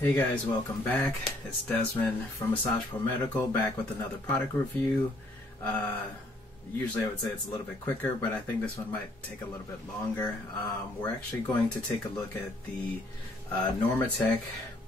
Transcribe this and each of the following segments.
Hey guys, welcome back. It's Desmond from Massage Pro Medical back with another product review. Uh, usually I would say it's a little bit quicker, but I think this one might take a little bit longer. Um, we're actually going to take a look at the uh, Normatec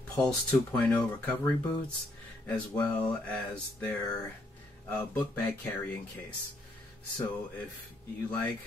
Pulse 2.0 recovery boots as well as their uh, book bag carrying case. So if you like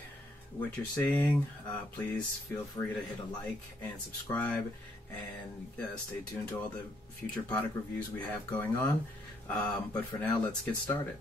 what you're seeing, uh, please feel free to hit a like and subscribe and uh, stay tuned to all the future product reviews we have going on. Um, but for now, let's get started.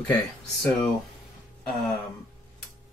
Okay, so um,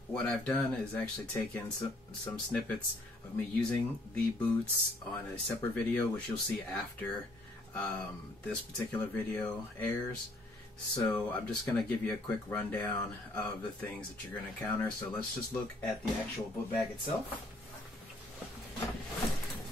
what I've done is actually taken some, some snippets of me using the boots on a separate video, which you'll see after um, this particular video airs. So I'm just going to give you a quick rundown of the things that you're going to encounter. So let's just look at the actual book bag itself.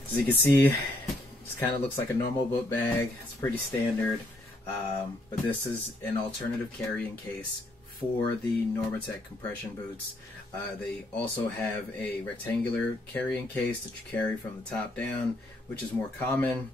As you can see, this kind of looks like a normal book bag. It's pretty standard, um, but this is an alternative carrying case for the Normatec compression boots. Uh, they also have a rectangular carrying case that you carry from the top down, which is more common.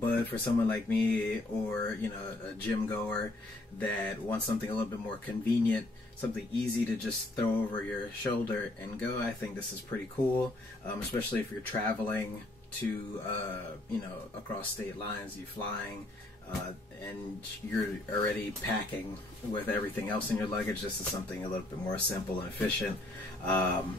But for someone like me or you know a gym goer that wants something a little bit more convenient, something easy to just throw over your shoulder and go, I think this is pretty cool, um, especially if you're traveling to uh, you know across state lines, you're flying, uh, and you're already packing with everything else in your luggage. This is something a little bit more simple and efficient. Um,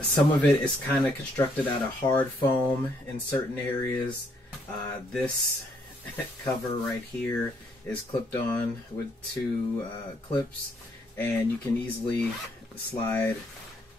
some of it is kind of constructed out of hard foam in certain areas. Uh, this cover right here is clipped on with two uh, clips, and you can easily slide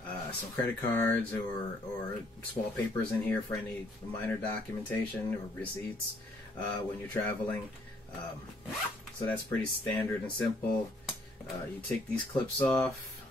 uh, some credit cards or, or small papers in here for any minor documentation or receipts uh, when you're traveling. Um, so that's pretty standard and simple. Uh, you take these clips off.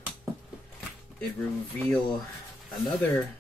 It reveal another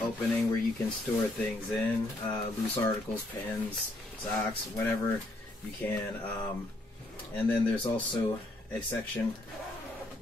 opening where you can store things in, uh, loose articles, pens, socks, whatever you can. Um, and then there's also a section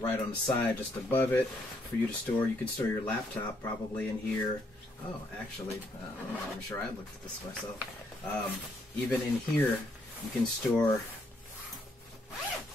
right on the side just above it for you to store. You can store your laptop probably in here. Oh, actually, uh, I'm sure I looked at this myself. Um, even in here, you can store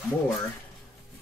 more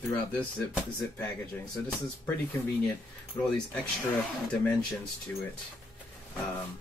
throughout this zip, zip packaging. So this is pretty convenient with all these extra dimensions to it. Um,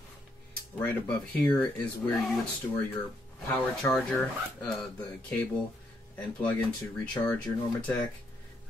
right above here is where you would store your power charger, uh, the cable, and plug in to recharge your Normatec.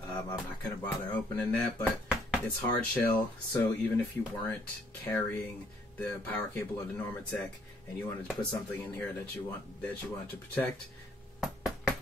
Um, I'm not going to bother opening that, but it's hard shell, so even if you weren't carrying the power cable of the Normatec and you wanted to put something in here that you want that you want to protect,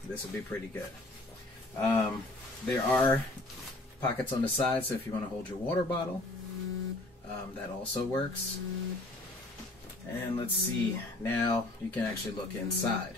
this would be pretty good. Um, there are pockets on the side, so if you want to hold your water bottle, um, that also works. And let's see, now you can actually look inside.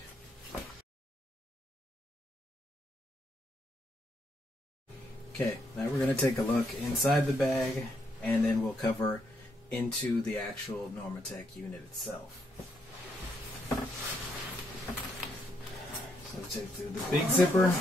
Okay, now we're going to take a look inside the bag and then we'll cover into the actual Normatec unit itself. So take through the big zipper.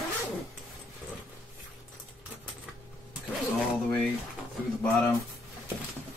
Comes all the way through the bottom.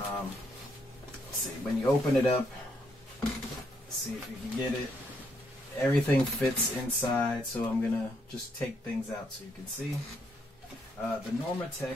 Um, see, when you open it up, see if you can get it. Everything fits inside, so I'm gonna just take things out so you can see. Uh, the Normatec,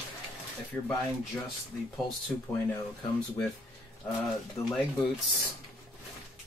if you're buying just the Pulse 2.0, comes with uh, the leg boots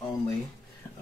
only.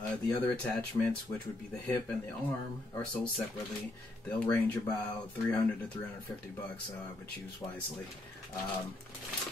Uh, the other attachments, which would be the hip and the arm, are sold separately. They'll range about 300 to 350 bucks, so I would choose wisely. Um,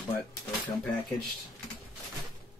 but they come packaged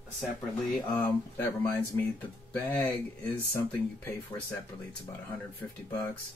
separately. Um, that reminds me, the bag is something you pay for separately. It's about 150 bucks.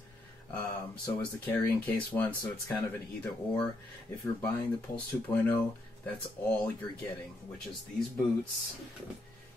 Um, so is the carrying case one, so it's kind of an either or. If you're buying the Pulse 2.0, that's all you're getting, which is these boots,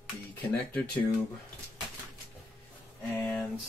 the connector tube, and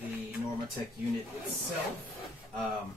the Normatec unit itself. Um,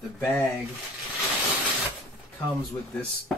the bag comes with this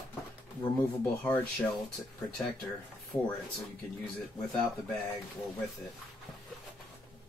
removable hard shell protector for it, so you can use it without the bag or with it.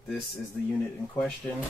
This is the unit in question.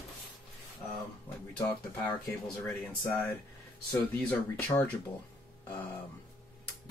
Um, like we talked, the power cable's already inside. So these are rechargeable. Um,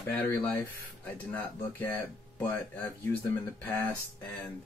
battery life, I did not look at, but I've used them in the past, and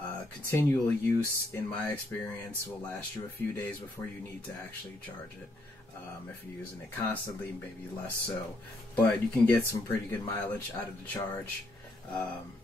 uh, continual use, in my experience, will last you a few days before you need to actually charge it. Um, if you're using it constantly, maybe less so. But you can get some pretty good mileage out of the charge. Um,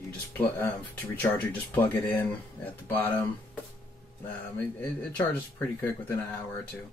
you just um, to recharge. You just plug it in at the bottom. Um, it, it, it, charges pretty quick within an hour or two.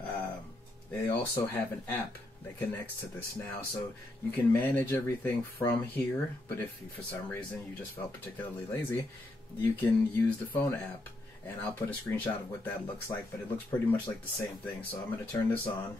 Um, they also have an app that connects to this now, so you can manage everything from here. But if for some reason you just felt particularly lazy, you can use the phone app, and I'll put a screenshot of what that looks like. But it looks pretty much like the same thing. So I'm going to turn this on.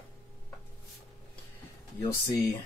You'll see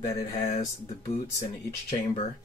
that it has the boots in each chamber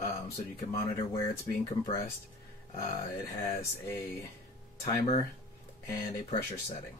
um, so you can monitor where it's being compressed. Uh, it has a timer and a pressure setting.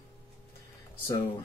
So,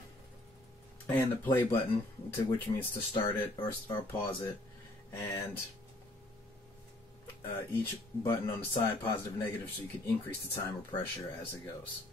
and the play button, to which means to start it or, or pause it, and uh, each button on the side, positive, negative, so you can increase the time or pressure as it goes.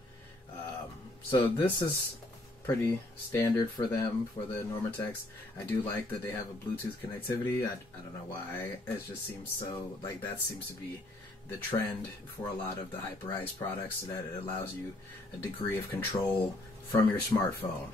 Um, so this is pretty standard for them for the Normatecs. I do like that they have a Bluetooth connectivity. I, I don't know why. It just seems so like that seems to be the trend for a lot of the Hyperice products that it allows you a degree of control from your smartphone.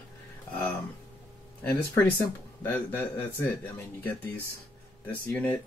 Um, and it's pretty simple. That, that that's it. I mean, you get these this unit,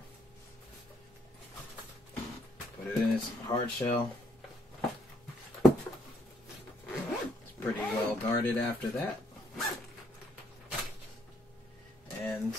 put it in its hard shell It's pretty well guarded after that. And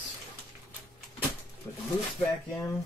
put the boots back in,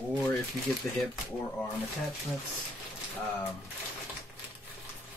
or if you get the hip or arm attachments. Um,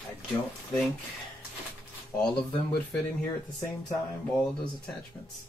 I don't think all of them would fit in here at the same time, all of those attachments,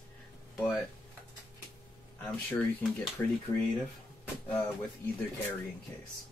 but I'm sure you can get pretty creative uh, with either carrying case.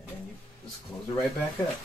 And then you just close it right back up.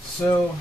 So,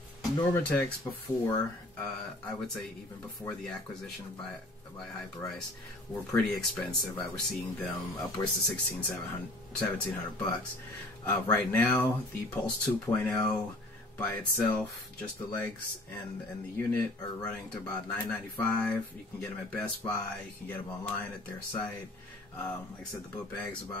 Normatecs before, uh, I would say even before the acquisition by by Hyperice, were pretty expensive. I was seeing them upwards to 16, 1700 bucks. Uh, right now, the Pulse 2.0 by itself, just the legs and and the unit are running to about 9.95. You can get them at Best Buy. You can get them online at their site. Um, like I said, the book bag is about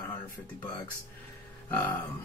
150 bucks. Um,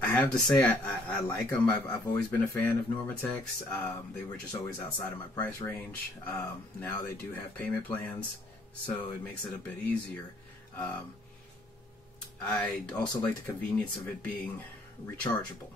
I have to say I, I, I like them. I've, I've, always been a fan of Normatecs. Um, they were just always outside of my price range. Um, now they do have payment plans, so it makes it a bit easier. Um, I also like the convenience of it being rechargeable,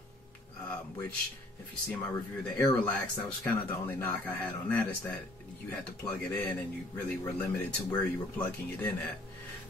um, which if you see in my review of the Air Relax, that was kind of the only knock I had on that is that you had to plug it in and you really were limited to where you were plugging it in at.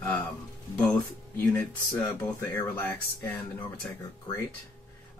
Um, both units, uh, both the Air Relax and the Normatec are great.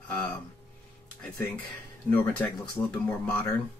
Um, I think Normatec looks a little bit more modern,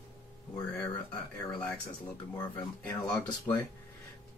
where Air, uh, Air Relax has a little bit more of an analog display,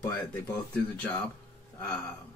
but they both do the job. Um,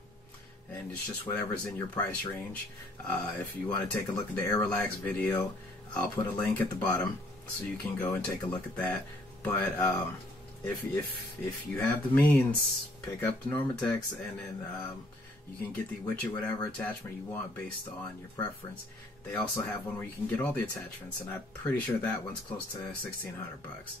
and it's just whatever's in your price range. Uh, if you want to take a look at the Air Relax video, I'll put a link at the bottom so you can go and take a look at that. But um, if if if you have the means, pick up the Normatecs, and then um, you can get the widget whatever attachment you want based on your preference. They also have one where you can get all the attachments, and I'm pretty sure that one's close to sixteen hundred bucks.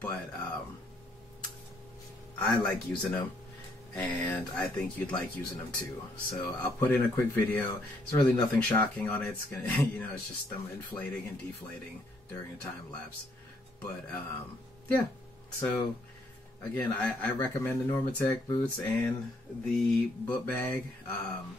But um, I like using them, and I think you'd like using them too. So I'll put in a quick video. It's really nothing shocking on it. It's gonna, you know, it's just them inflating and deflating during a time lapse. But um, yeah, so again, I, I recommend the Normatec boots and the book bag. Um,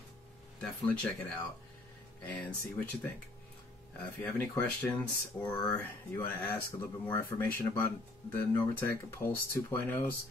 definitely check it out and see what you think. Uh, if you have any questions or you want to ask a little bit more information about the Normatec Pulse 2.0s,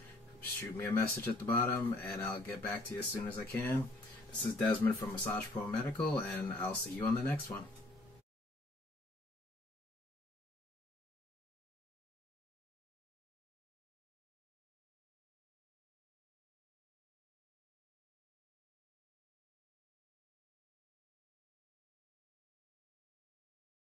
shoot me a message at the bottom and I'll get back to you as soon as I can. This is Desmond from Massage Pro Medical, and I'll see you on the next one.